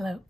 Hello,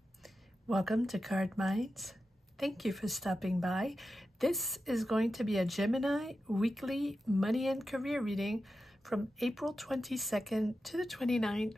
welcome to Card Minds. Thank you for stopping by. This is going to be a Gemini weekly money and career reading from April 22nd to the 29th,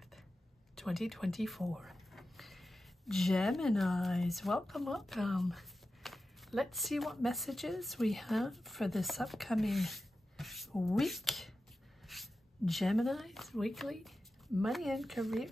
2024. Geminis, welcome, welcome. Let's see what messages we have for this upcoming week. Geminis weekly money and career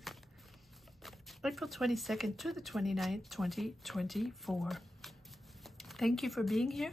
April 22nd to the 29th, 2024. Thank you for being here.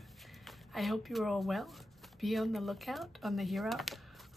I hope you are all well. Be on the lookout, on the here out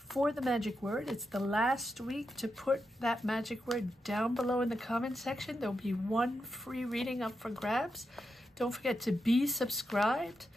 for the magic word. It's the last week to put that magic word down below in the comment section. There'll be one free reading up for grabs. Don't forget to be subscribed.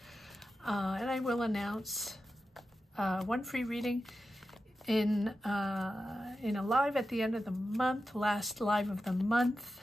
Uh, and I will announce uh, one free reading in uh, in a live at the end of the month, last live of the month.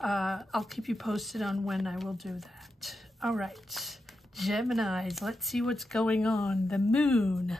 Uh, I'll keep you posted on when I will do that. All right, Geminis, let's see what's going on. The moon.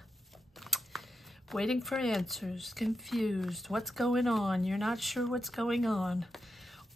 Waiting for answers, confused. What's going on? You're not sure what's going on.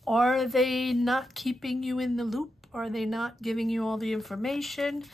Are they not keeping you in the loop? Are they not giving you all the information?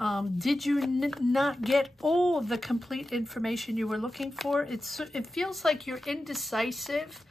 Um, did you not get all the complete information you were looking for? It's It feels like you're indecisive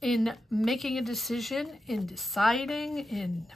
in making a decision, in deciding, in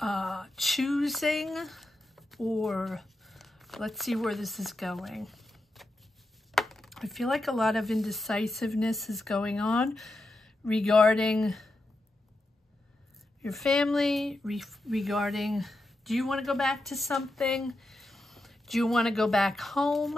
uh, choosing, or let's see where this is going. I feel like a lot of indecisiveness is going on regarding your family, re regarding do you want to go back to something? Do you want to go back home?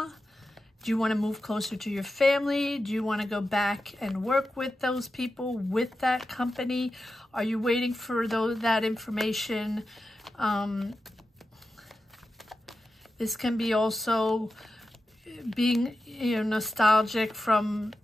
Do you want to move closer to your family? Do you want to go back and work with those people, with that company? Are you waiting for those, that information? Um, this can be also being you know, nostalgic from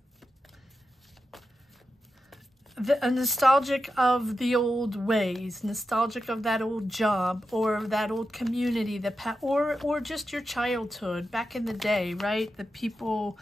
the, nostalgic of the old ways, nostalgic of that old job or that old community, the pa- or or just your childhood back in the day, right? The people.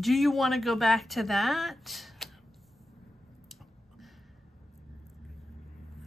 Do you want to go back to that?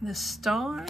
The star.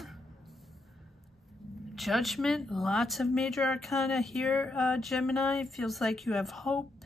Judgment, lots of major arcana here, uh, Gemini. Feels like you have hope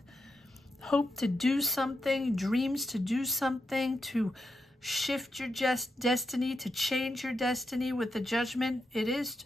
hope to do something, dreams to do something, to shift your just destiny, to change your destiny with the judgment. It is,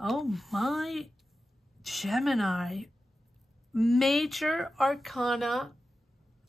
oh my, Gemini, major arcana,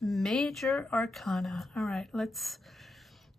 major arcana. All right, let's,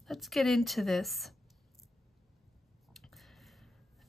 let's get into this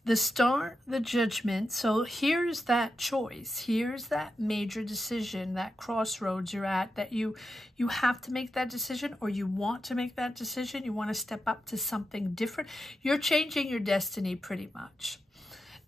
the star, the judgment. So here's that choice. Here's that major decision, that crossroads you're at that you you have to make that decision or you want to make that decision. You want to step up to something different. You're changing your destiny pretty much.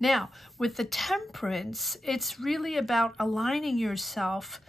Now, with the temperance, it's really about aligning yourself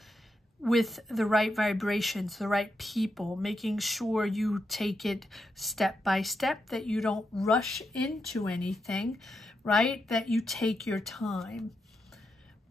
with the right vibrations, the right people, making sure you take it step by step, that you don't rush into anything, right? That you take your time.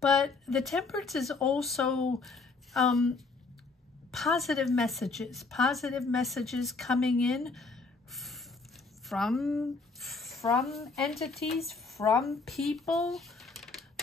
But the temperance is also um, positive messages, positive messages coming in from from entities, from people.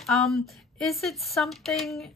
Um, is it something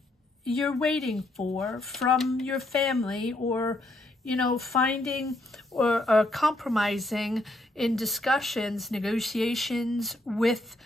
you're waiting for from your family or you know finding or, or compromising in discussions negotiations with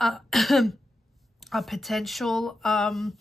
a, a potential um,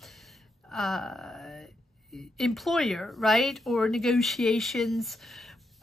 uh, employer right or negotiations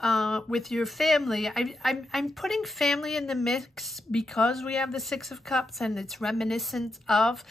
uh, with your family. I, I'm, I'm putting family in the mix because we have the Six of Cups and it's reminiscent of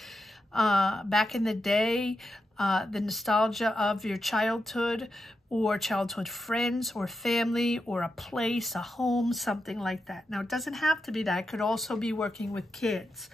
uh, back in the day, uh, the nostalgia of your childhood or childhood friends or family or a place, a home, something like that. Now, it doesn't have to be that. It could also be working with kids.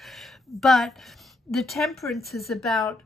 But the temperance is about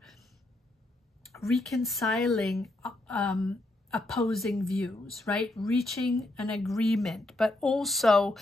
reconciling um, opposing views, right? Reaching an agreement, but also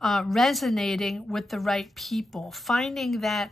uh, resonating with the right people, finding that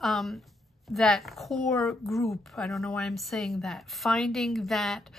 um, that core group, I don't know why I'm saying that, finding that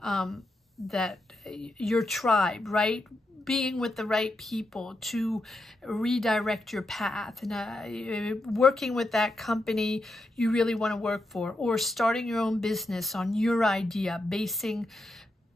um, that your tribe, right? Being with the right people to redirect your path and uh, working with that company you really want to work for or starting your own business on your idea, basing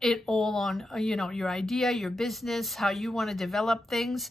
it all on, you know, your idea, your business, how you want to develop things.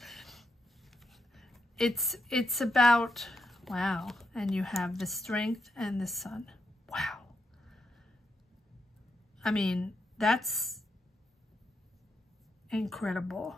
It's, it's about, wow. And you have the strength and the sun. Wow. I mean, that's incredible.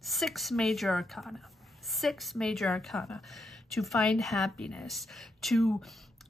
Six major arcana. Six major arcana to find happiness, to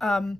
um,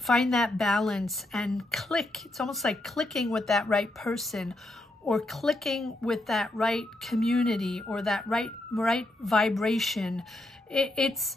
find that balance and click. It's almost like clicking with that right person or clicking with that right community or that right right vibration. It, it's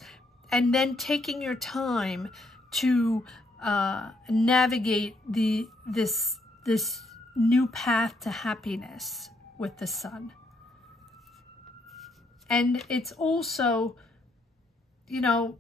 and then taking your time to uh, navigate the this this new path to happiness with the sun. And it's also, you know,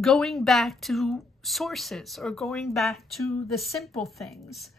going back to sources or going back to the simple things.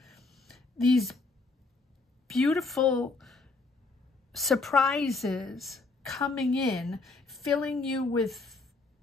These beautiful surprises coming in, filling you with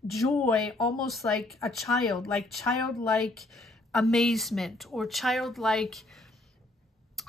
joy, almost like a child, like childlike amazement or childlike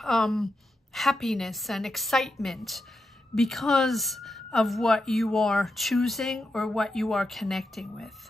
um, happiness and excitement because of what you are choosing or what you are connecting with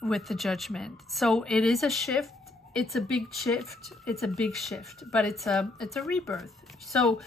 with the judgment. So it is a shift. It's a big shift. It's a big shift, but it's a it's a rebirth. So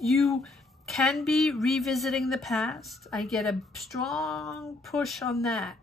you can be revisiting the past. I get a strong push on that.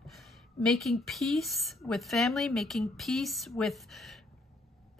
Making peace with family, making peace with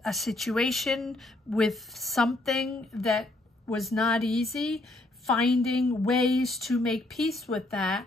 a situation, with something that was not easy, finding ways to make peace with that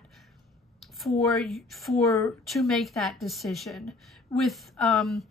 for for to make that decision with um,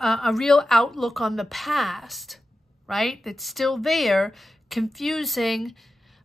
a, a real outlook on the past, right? That's still there, confusing,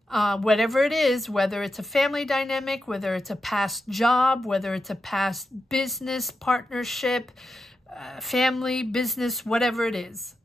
uh, whatever it is, whether it's a family dynamic, whether it's a past job, whether it's a past business partnership, uh, family, business, whatever it is.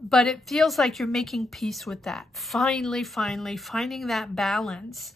But it feels like you're making peace with that. Finally, finally, finding that balance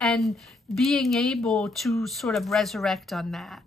and being able to sort of resurrect on that.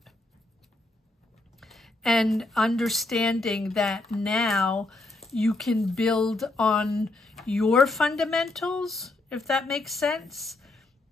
And understanding that now you can build on your fundamentals, if that makes sense.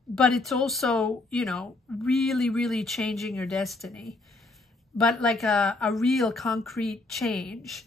But it's also, you know, really, really changing your destiny. But like a, a real concrete change.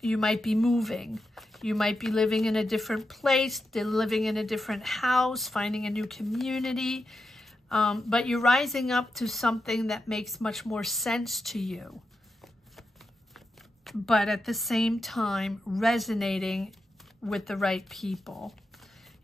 You might be moving. You might be living in a different place, living in a different house, finding a new community. Um, but you're rising up to something that makes much more sense to you. But at the same time, resonating with the right people.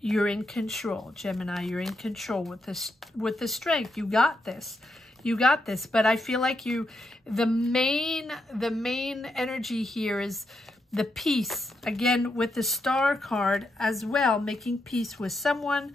You're in control, Gemini. You're in control with this with the strength. You got this. You got this. But I feel like you the main the main energy here is the peace. Again, with the star card as well, making peace with someone,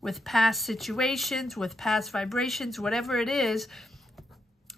with past situations, with past vibrations, whatever it is,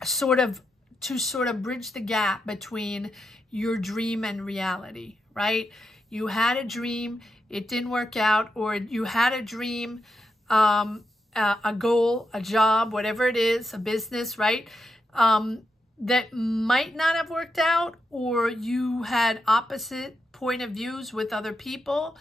sort of to sort of bridge the gap between your dream and reality, right? You had a dream, it didn't work out, or you had a dream, um, a, a, goal, a job, whatever it is, a business, right? Um, that might not have worked out, or you had opposite point of views with other people,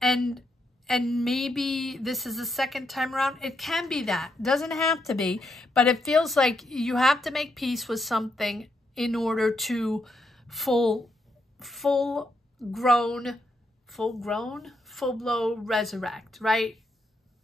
and and maybe this is the second time around. It can be that. Doesn't have to be, but it feels like you have to make peace with something in order to full full grown, full grown, full blow resurrect, right?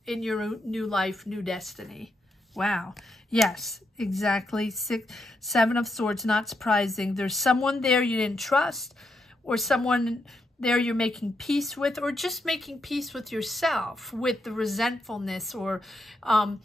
In your new life, new destiny. Wow. Yes, exactly. Six, seven of swords, not surprising. There's someone there you didn't trust or someone there you're making peace with or just making peace with yourself with the resentfulness or um,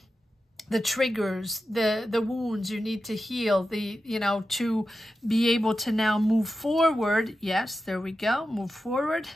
the triggers, the, the wounds you need to heal, the, you know, to be able to now move forward. Yes, there we go. Move forward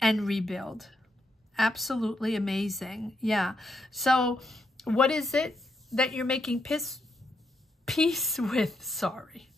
and rebuild. Absolutely amazing. Yeah. So what is it that you're making peace, peace with? Sorry.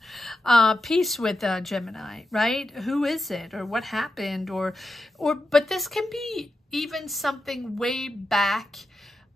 uh, peace with uh, Gemini, right? Who is it or what happened or, or, but this can be even something way back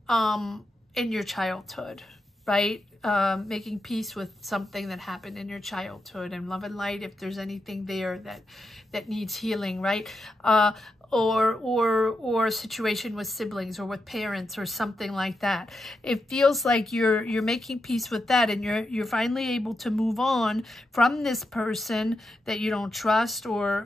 um, in your childhood, right? Um, making peace with something that happened in your childhood and love and light if there's anything there that that needs healing right uh, or or or a situation with siblings or with parents or something like that it feels like you're you're making peace with that and you're you're finally able to move on from this person that you don't trust or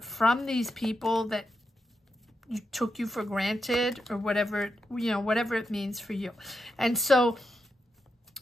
from these people that you took you for granted or whatever you know whatever it means for you and so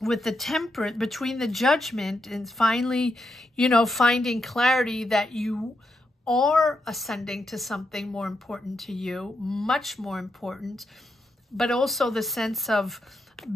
with the temperance between the judgment and finally you know finding clarity that you are ascending to something more important to you, much more important, but also the sense of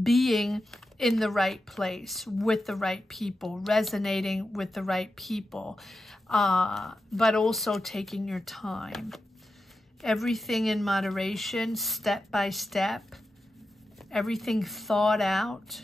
being in the right place with the right people, resonating with the right people, uh, but also taking your time. Everything in moderation, step by step, everything thought out.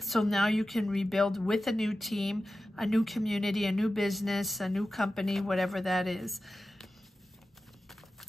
So now you can rebuild with a new team, a new community, a new business, a new company, whatever that is.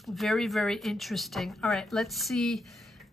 Very, very interesting. All right, let's see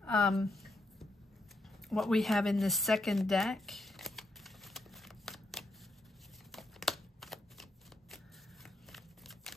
um, what we have in the second deck.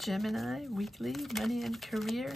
Gemini, weekly, money and career.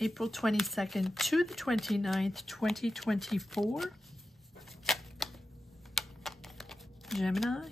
April 22nd to the 29th, 2024. Gemini.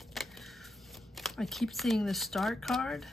I keep seeing the star card,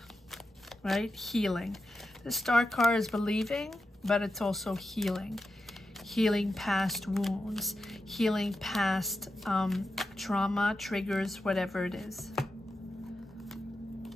right? Healing. The star card is believing, but it's also healing. Healing past wounds, healing past um, trauma, triggers, whatever it is.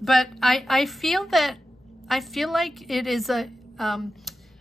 But I, I feel that, I feel like it is a, um,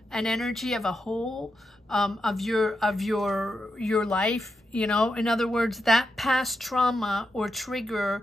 an energy of a whole, um, of your, of your, your life, you know, in other words, that past trauma or trigger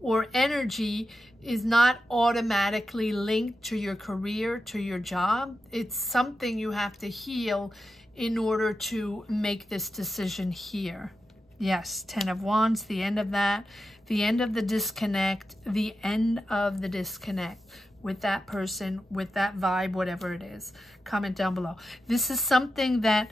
or energy is not automatically linked to your career, to your job. It's something you have to heal in order to make this decision here. Yes, Ten of Wands, the end of that, the end of the disconnect, the end of the disconnect with that person, with that vibe, whatever it is. Comment down below. This is something that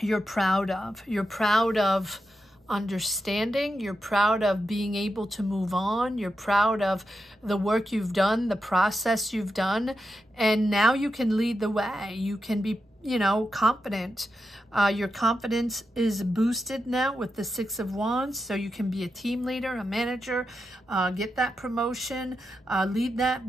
you're proud of. You're proud of understanding. You're proud of being able to move on. You're proud of the work you've done, the process you've done. And now you can lead the way. You can be, you know, confident. Uh, your confidence is boosted now with the Six of Wands. So you can be a team leader, a manager, uh, get that promotion, uh, lead that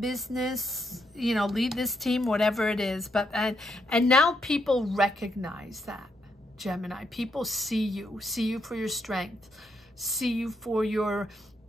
business, you know, lead this team, whatever it is. But and, and now people recognize that Gemini. People see you, see you for your strength, see you for your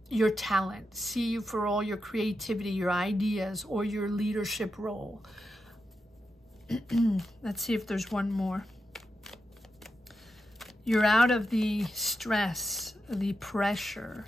your talent, see you for all your creativity, your ideas, or your leadership role. Let's see if there's one more. You're out of the stress, the pressure,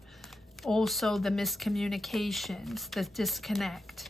also the miscommunications, the disconnect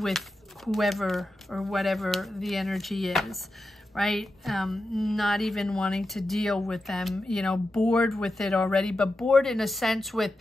with whoever or whatever the energy is right? Um, not even wanting to deal with them, you know, bored with it already, but bored in a sense with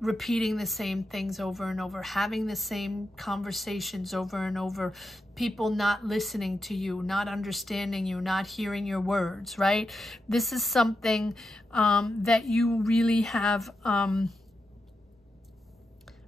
repeating the same things over and over, having the same conversations over and over, people not listening to you, not understanding you, not hearing your words, right? This is something um, that you really have um,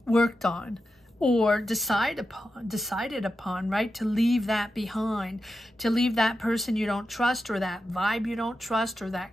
worked on or decide upon decided upon right to leave that behind to leave that person you don't trust or that vibe you don't trust or that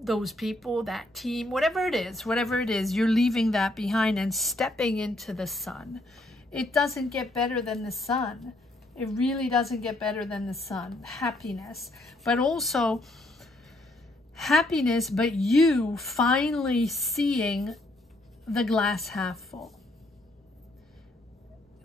those people that team whatever it is whatever it is you're leaving that behind and stepping into the sun it doesn't get better than the sun. It really doesn't get better than the sun. Happiness. But also happiness but you finally seeing the glass half full.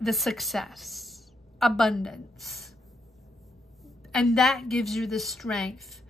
The success, abundance. And that gives you the strength,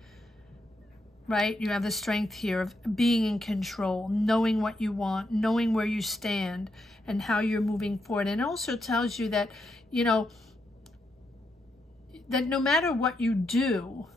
right? You have the strength here of being in control, knowing what you want, knowing where you stand and how you're moving forward. And also tells you that, you know, that no matter what you do,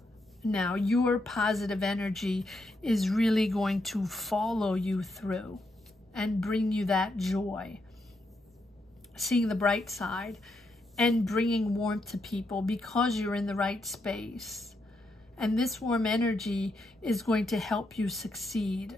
now. Your positive energy is really going to follow you through and bring you that joy. Seeing the bright side and bringing warmth to people because you're in the right space. And this warm energy is going to help you succeed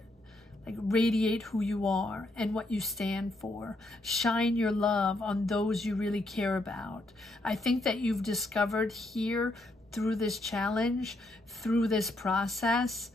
like radiate who you are and what you stand for. Shine your love on those you really care about. I think that you've discovered here through this challenge, through this process,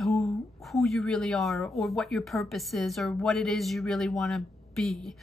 who who you really are or what your purpose is or what it is you really want to be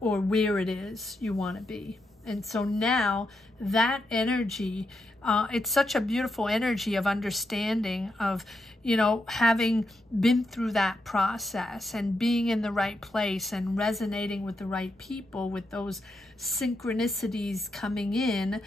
or where it is you want to be. And so now that energy, uh, it's such a beautiful energy of understanding of you know, having been through that process and being in the right place and resonating with the right people, with those synchronicities coming in,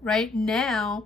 right now,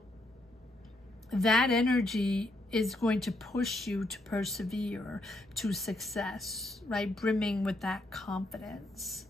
that energy is going to push you to persevere to success, right? Brimming with that confidence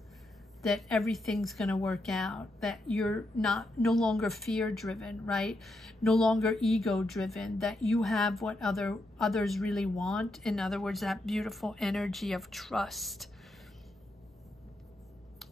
that everything's going to work out, that you're not no longer fear driven, right? No longer ego driven, that you have what other others really want. In other words, that beautiful energy of trust.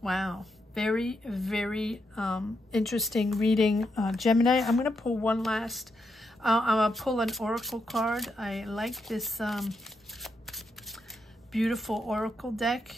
Wow. Very, very um, interesting reading, uh, Gemini. I'm going to pull one last. Uh, I'm going to pull an oracle card. I like this um, beautiful oracle deck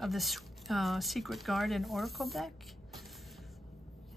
of this uh, Secret Garden Oracle deck.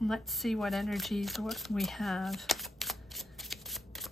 Let's see what energies we have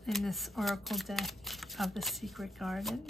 in this Oracle deck of the Secret Garden.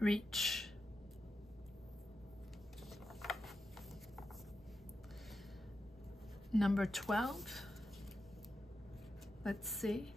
Reach. Number 12. Let's see.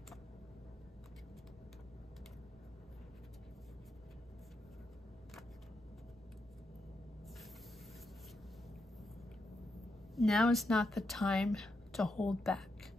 Now is not the time to hold back.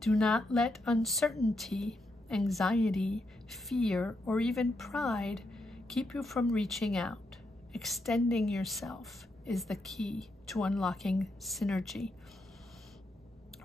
Do not let uncertainty, anxiety, fear, or even pride keep you from reaching out. Extending yourself is the key to unlocking synergy.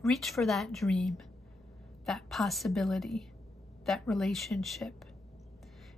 Reach for that dream, that possibility, that relationship.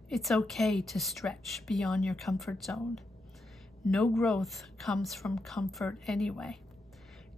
It's okay to stretch beyond your comfort zone. No growth comes from comfort anyway.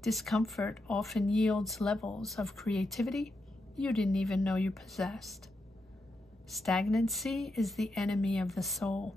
Discomfort often yields levels of creativity you didn't even know you possessed. Stagnancy is the enemy of the soul,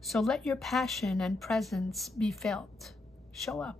so let your passion and presence be felt. Show up,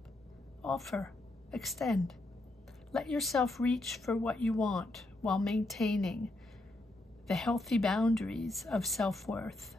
offer, extend. Let yourself reach for what you want while maintaining the healthy boundaries of self worth.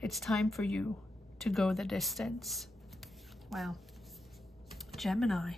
It's time for you to go the distance. Wow. Gemini,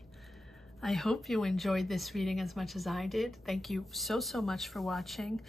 I hope you enjoyed this reading as much as I did. Thank you so, so much for watching.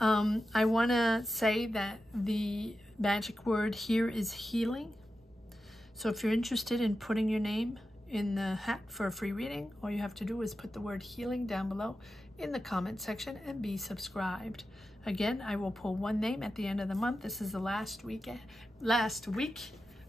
Um, I want to say that the magic word here is healing. So if you're interested in putting your name in the hat for a free reading, all you have to do is put the word healing down below in the comment section and be subscribed. Again, I will pull one name at the end of the month. This is the last week, last week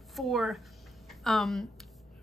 for um,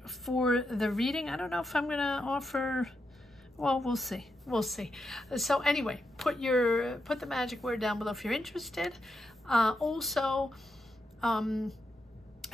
for the reading. I don't know if I'm gonna offer. Well, we'll see. We'll see. So anyway, put your put the magic word down below if you're interested. Uh, also, um,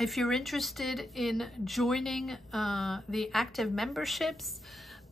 if you're interested in joining uh, the active memberships,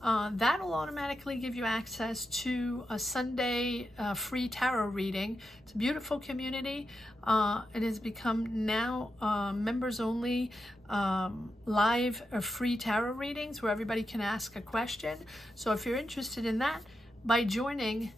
uh, that'll automatically give you access to a Sunday uh, free tarot reading. It's a beautiful community. Uh, it has become now uh, members only um, live uh, free tarot readings where everybody can ask a question. So if you're interested in that, by joining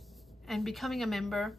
and becoming a member,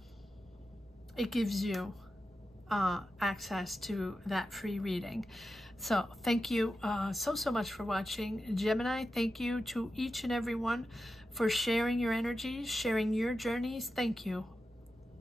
it gives you uh, access to that free reading. So thank you uh, so, so much for watching. Gemini, thank you to each and every one for sharing your energies, sharing your journeys. Thank you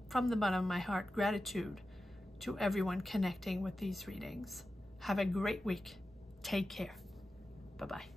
from the bottom of my heart. Gratitude to everyone connecting with these readings. Have a great week. Take care. Bye-bye.